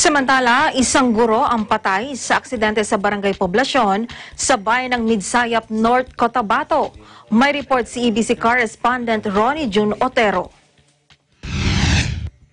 Samantala, isang guro ang patay sa aksidente sa barangay poblasyon sa bayan ng Midsayap, North Cotabato. May report si EBC correspondent Ronnie June Otero.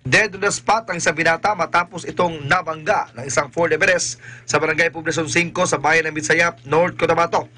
Dead on the spot ang isang binata matapos itong nabangga ng isang Ford Everest sa Barangay Poblasyon 5 sa bayan ng Midsayap, North Cotabato.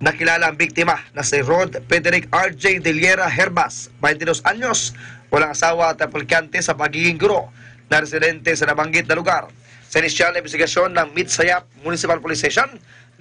Nakilala ang biktima na si Rod Frederick R.J. Deliera Herbas, 22 anyos, walang asawa at aplikante sa pagiging guro na residente sa nabanggit na lugar. Sa inisyal na investigasyon ng Midsayap Municipal Police Station,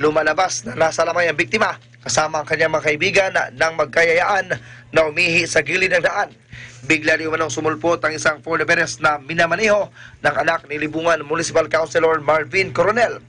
lumalabas na nasa lamay ang biktima kasama ang kanyang mga kaibigan na nang magkayayaan na umihi sa gilid ng daan. Bigla rin manong sumulpot ang isang Ford Everest na minamaneho ng anak ni Libungan Municipal Councilor Marvin Coronel.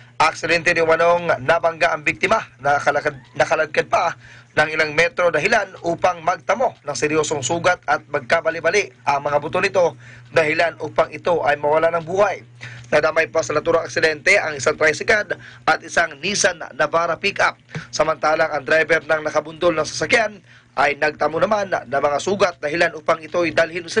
Aksidente ni manong nabangga ang biktima na nakalakad, nakaladkad pa ng ilang metro dahilan upang magtamo ng seryosong sugat at magkabali-bali ang mga buto nito dahilan upang ito ay mawala ng buhay. Nadamay pa sa naturang aksidente ang isang tricycad at isang Nissan Navara pickup. Samantalang ang driver ng nakabundol ng sasakyan ay nagtamo naman ng mga sugat dahilan upang ito ay dalhin sa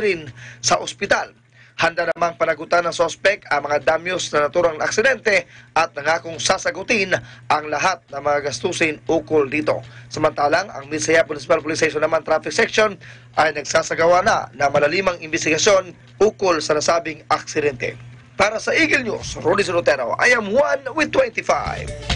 rin sa ospital. Handa namang panagutan ng sospek ang mga damyos na naturang aksidente at nangakong sasagutin ang lahat ng mga gastusin ukol dito. Samantalang ang Misaya Municipal Police Station naman Traffic Section ay nagsasagawa na ng malalimang investigasyon ukol sa nasabing aksidente. Para sa Eagle News, Rudy Solotero, I am one with 25.